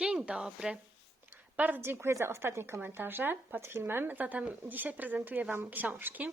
Dzień dobry. Bardzo dziękuję za ostatnie komentarze pod filmem. Zatem dzisiaj prezentuję Wam książki,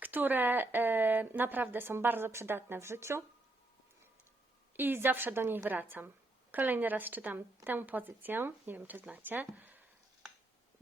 które e, naprawdę są bardzo przydatne w życiu i zawsze do niej wracam. Kolejny raz czytam tę pozycję, nie wiem czy znacie.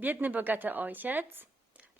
Biedny, bogaty ojciec,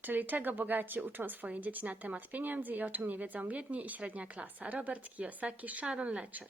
czyli czego bogaci uczą swoje dzieci na temat pieniędzy i o czym nie wiedzą biedni i średnia klasa. Robert Kiyosaki, Sharon Lecher.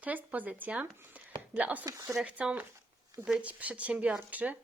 To jest pozycja dla osób, które chcą być przedsiębiorczy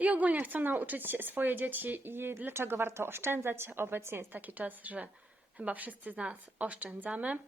i ogólnie chcą nauczyć swoje dzieci, i dlaczego warto oszczędzać. Obecnie jest taki czas, że chyba wszyscy z nas oszczędzamy.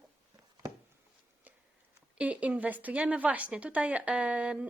I inwestujemy właśnie. Tutaj e,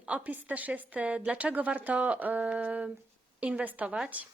opis też jest, e, dlaczego warto e, inwestować,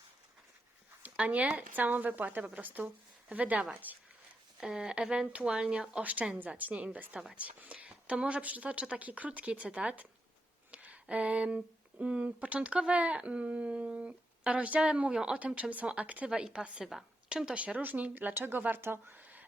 a nie całą wypłatę po prostu wydawać. E, ewentualnie oszczędzać, nie inwestować. To może przytoczę taki krótki cytat. Mm, Początkowe mm, rozdziały mówią o tym, czym są aktywa i pasywa. Czym to się różni, dlaczego warto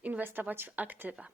inwestować w aktywa,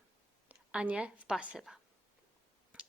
a nie w pasywa.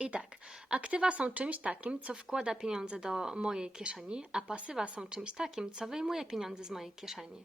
I tak, aktywa są czymś takim, co wkłada pieniądze do mojej kieszeni, a pasywa są czymś takim, co wyjmuje pieniądze z mojej kieszeni.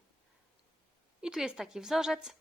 I tu jest taki wzorzec,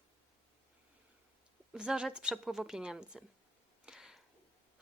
wzorzec przepływu pieniędzy.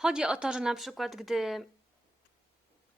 Chodzi o to, że na przykład, gdy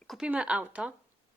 kupimy auto,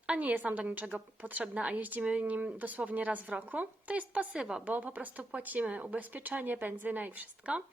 a nie jest nam do niczego potrzebne, a jeździmy nim dosłownie raz w roku, to jest pasywo, bo po prostu płacimy ubezpieczenie, benzynę i wszystko.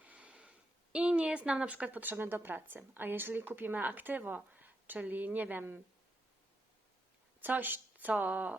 I nie jest nam na przykład potrzebne do pracy. A jeżeli kupimy aktywo, czyli nie wiem, coś, co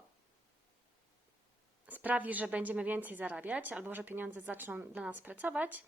sprawi, że będziemy więcej zarabiać, albo że pieniądze zaczną dla nas pracować,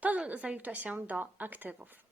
to zalicza się do aktywów.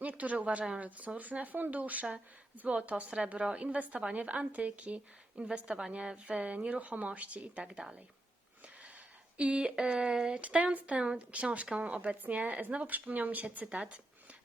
Niektórzy uważają, że to są różne fundusze, złoto, srebro, inwestowanie w antyki, inwestowanie w nieruchomości itd. I e, czytając tę książkę obecnie, znowu przypomniał mi się cytat,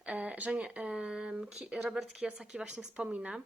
e, że Ki- Robert Kiyosaki właśnie wspomina,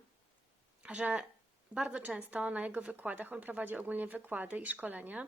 że bardzo często na jego wykładach, on prowadzi ogólnie wykłady i szkolenia,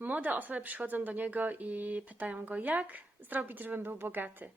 młode osoby przychodzą do niego i pytają go, jak zrobić, żebym był bogaty.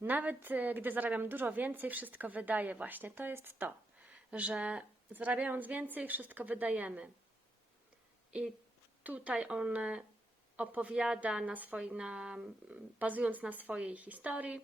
Nawet e, gdy zarabiam dużo więcej, wszystko wydaję właśnie. To jest to, że zarabiając więcej, wszystko wydajemy. I tutaj on opowiada na swoi, na, bazując na swojej historii,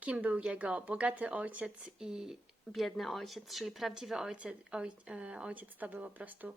kim był jego bogaty ojciec i biedny ojciec, czyli prawdziwy ojciec, oj, e, ojciec to był po prostu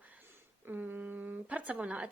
mm, pracował na,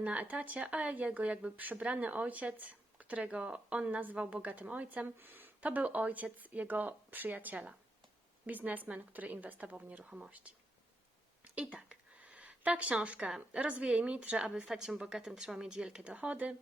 na etacie, a jego jakby przybrany ojciec, którego on nazwał bogatym ojcem, to był ojciec jego przyjaciela, biznesmen, który inwestował w nieruchomości. I tak, ta książka rozwija mit, że aby stać się bogatym trzeba mieć wielkie dochody,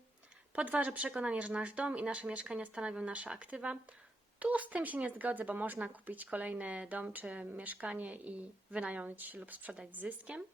podważy przekonanie, że nasz dom i nasze mieszkania stanowią nasze aktywa. Tu z tym się nie zgodzę, bo można kupić kolejny dom czy mieszkanie i wynająć lub sprzedać z zyskiem.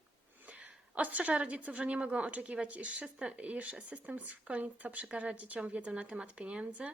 Ostrzeża rodziców, że nie mogą oczekiwać, iż system, iż system szkolnictwa przekaże dzieciom wiedzę na temat pieniędzy.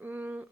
Mm,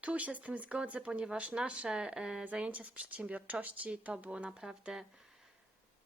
Tu się z tym zgodzę, ponieważ nasze e, zajęcia z przedsiębiorczości to było naprawdę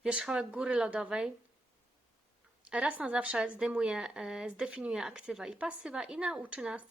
wierzchołek góry lodowej. Raz na zawsze e, zdefiniuje aktywa i pasywa i nauczy nas,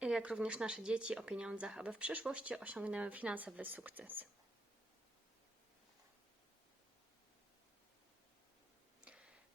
jak również nasze dzieci, o pieniądzach, aby w przyszłości osiągnęły finansowy sukces.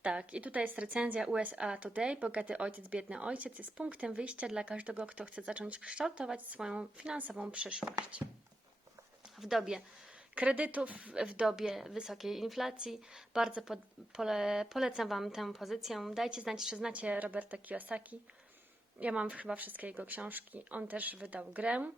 Tak, i tutaj jest recenzja USA Today. Bogaty ojciec, biedny ojciec jest punktem wyjścia dla każdego, kto chce zacząć kształtować swoją finansową przyszłość. W dobie kredytów, w dobie wysokiej inflacji bardzo po, pole, polecam Wam tę pozycję. Dajcie znać, czy znacie Roberta Kiyosaki. Ja mam chyba wszystkie jego książki. On też wydał grę,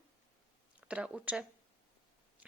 która uczy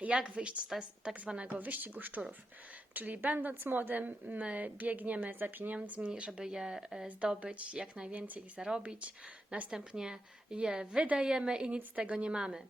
jak wyjść z tak- zwanego wyścigu szczurów. Czyli będąc młodym, my biegniemy za pieniędzmi, żeby je e, zdobyć, jak najwięcej ich zarobić. Następnie je wydajemy i nic z tego nie mamy.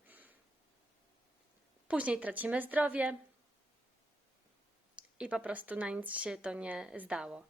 Później tracimy zdrowie i po prostu na nic się to nie zdało.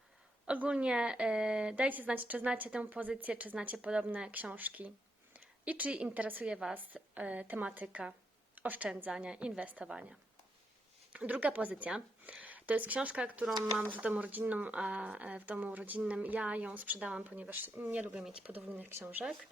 Ogólnie e, dajcie znać, czy znacie tę pozycję, czy znacie podobne książki i czy interesuje Was e, tematyka oszczędzania, inwestowania. Druga pozycja to jest książka, którą mam w domu rodzinnym, a e, w domu rodzinnym ja ją sprzedałam, ponieważ nie lubię mieć podwójnych książek.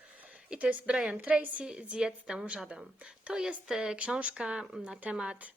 I to jest Brian Tracy, Zjedz tę żabę. To jest e, książka na temat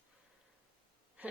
e,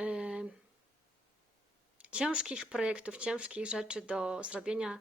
ciężkich projektów, ciężkich rzeczy do zrobienia.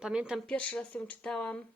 Pamiętam, pierwszy raz ją czytałam,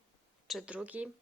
czy drugi,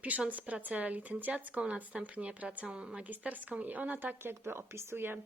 pisząc pracę licencjacką, następnie pracę magisterską, i ona tak jakby opisuje,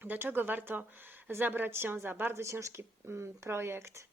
dlaczego warto zabrać się za bardzo ciężki mm, projekt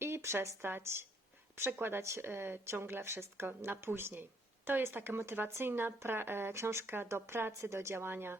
i przestać przekładać e, ciągle wszystko na później. To jest taka motywacyjna e, książka do pracy, do działania.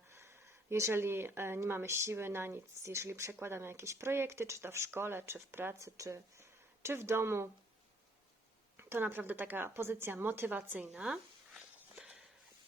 Jeżeli e, nie mamy siły na nic, jeżeli przekładamy jakieś projekty, czy to w szkole, czy w pracy, czy, czy w domu, to naprawdę taka pozycja motywacyjna.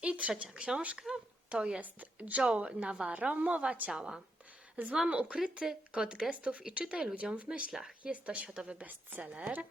I trzecia książka to jest Joe Navarro, Mowa ciała. Złam ukryty kod gestów i czytaj ludziom w myślach. Jest to światowy bestseller.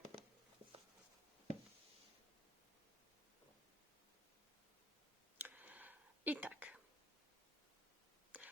I tak.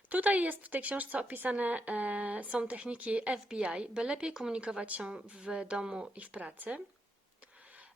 Tutaj jest w tej książce opisane e, są techniki FBI, by lepiej komunikować się w domu i w pracy.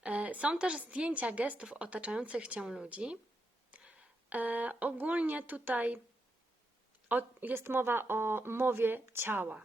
E, są też zdjęcia gestów otaczających cię ludzi. E, ogólnie tutaj jest mowa o mowie ciała.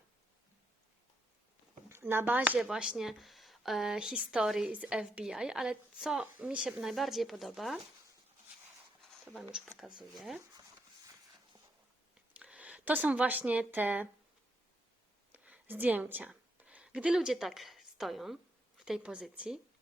Na bazie właśnie e, historii z FBI, ale co mi się najbardziej podoba, to Wam już pokazuję. To są właśnie te zdjęcia. Gdy ludzie tak stoją w tej pozycji,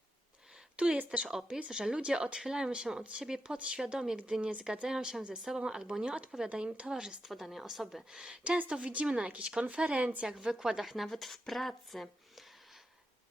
tu jest też opis, że ludzie odchylają się od siebie podświadomie, gdy nie zgadzają się ze sobą albo nie odpowiada im towarzystwo danej osoby. Często widzimy na jakichś konferencjach, wykładach, nawet w pracy.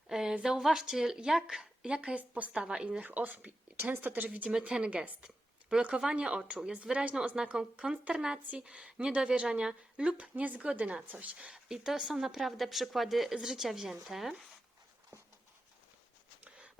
E, Zauważcie, jak, jaka jest postawa innych osób. Często też widzimy ten gest. Blokowanie oczu jest wyraźną oznaką konsternacji, niedowierzania lub niezgody na coś. I to są naprawdę przykłady z życia wzięte.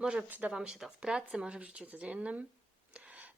Może przyda Wam się to w pracy, może w życiu codziennym.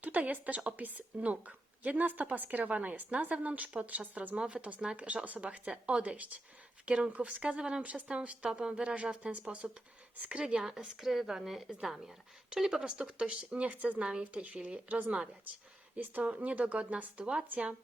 Tutaj jest też opis nóg. Jedna stopa skierowana jest na zewnątrz podczas rozmowy, to znak, że osoba chce odejść. W kierunku wskazywanym przez tę stopę wyraża w ten sposób skrywia, skrywany zamiar. Czyli po prostu ktoś nie chce z nami w tej chwili rozmawiać. Jest to niedogodna sytuacja.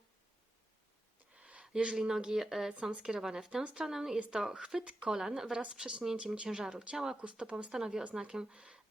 Jeżeli nogi e, są skierowane w tę stronę, jest to chwyt kolan wraz z przesunięciem ciężaru ciała ku stopom stanowi oznakę,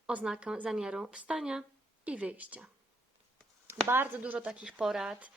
oznakę zamiaru wstania i wyjścia. Bardzo dużo takich porad,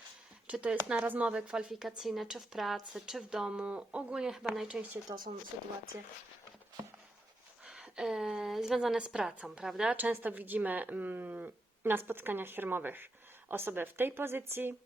czy to jest na rozmowy kwalifikacyjne, czy w pracy, czy w domu. Ogólnie chyba najczęściej to są sytuacje e, związane z pracą, prawda? Często widzimy mm, na spotkaniach firmowych osobę w tej pozycji,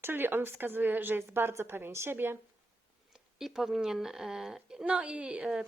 czyli on wskazuje, że jest bardzo pewien siebie i powinien, e, no i e,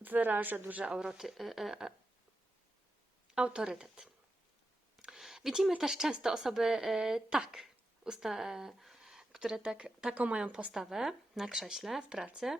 wyraża duży e, autorytet. Widzimy też często osoby tak, które tak, taką mają postawę na krześle w pracy.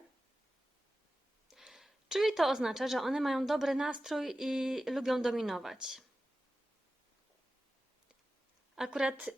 Czyli to oznacza, że one mają dobry nastrój i lubią dominować. Akurat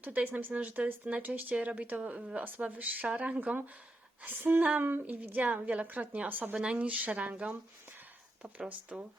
tutaj jest napisane, że to jest najczęściej robi to osoba wyższa rangą. Znam i widziałam wielokrotnie osoby najniższe rangą. Po prostu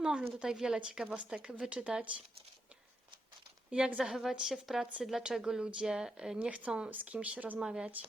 można tutaj wiele ciekawostek wyczytać. Jak zachowywać się w pracy, dlaczego ludzie e, nie chcą z kimś rozmawiać.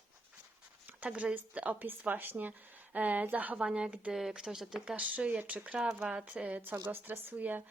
Także jest opis właśnie e, zachowania, gdy ktoś dotyka szyję czy krawat, e, co go stresuje,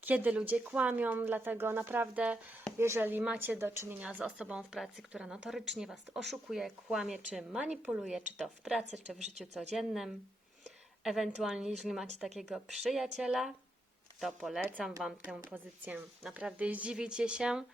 kiedy ludzie kłamią. Dlatego naprawdę, jeżeli macie do czynienia z osobą w pracy, która notorycznie Was oszukuje, kłamie czy manipuluje, czy to w pracy, czy w życiu codziennym, ewentualnie jeżeli macie takiego przyjaciela, to polecam Wam tę pozycję. Naprawdę zdziwicie się,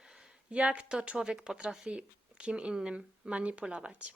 jak to człowiek potrafi kim innym manipulować.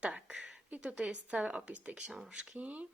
Tak, i tutaj jest cały opis tej książki.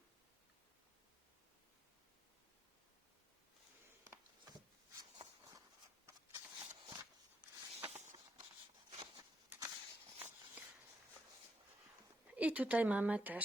I tutaj mamy też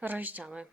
rozdziały.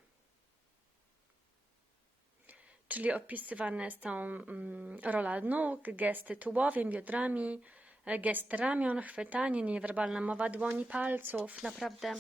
Czyli opisywane są mm, rola nóg, gesty tułowiem, biodrami, e, gest ramion, chwytanie, niewerbalna mowa dłoni, palców. Naprawdę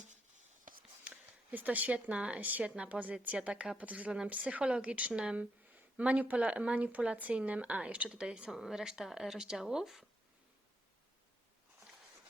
jest to świetna, świetna pozycja, taka pod względem psychologicznym, manipula- manipulacyjnym. A, jeszcze tutaj są reszta rozdziałów.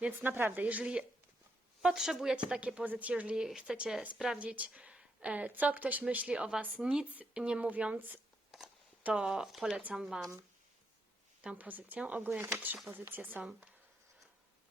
Więc naprawdę, jeżeli potrzebujecie takiej pozycji, jeżeli chcecie sprawdzić, e, co ktoś myśli o Was, nic nie mówiąc, to polecam Wam tę pozycję. Ogólnie te trzy pozycje są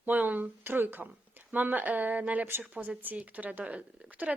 moją trójką. Mam e, najlepszych pozycji, które do, które,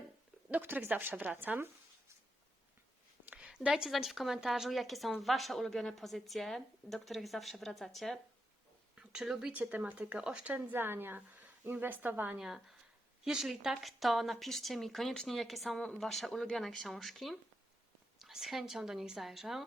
do których zawsze wracam. Dajcie znać w komentarzu, jakie są Wasze ulubione pozycje, do których zawsze wracacie. Czy lubicie tematykę oszczędzania, inwestowania? Jeżeli tak, to napiszcie mi koniecznie, jakie są Wasze ulubione książki. Z chęcią do nich zajrzę.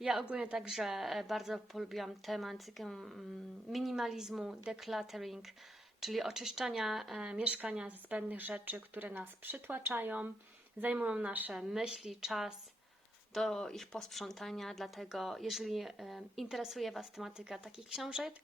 Ja ogólnie także e, bardzo polubiłam tematykę mm, minimalizmu, decluttering, czyli oczyszczania e, mieszkania ze zbędnych rzeczy, które nas przytłaczają, zajmują nasze myśli, czas do ich posprzątania. Dlatego, jeżeli e, interesuje Was tematyka takich książek,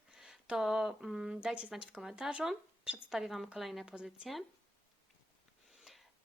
to mm, dajcie znać w komentarzu. Przedstawię Wam kolejne pozycje.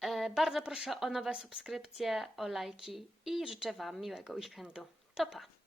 E, Bardzo proszę o nowe subskrypcje, o lajki i życzę Wam miłego weekendu. To pa!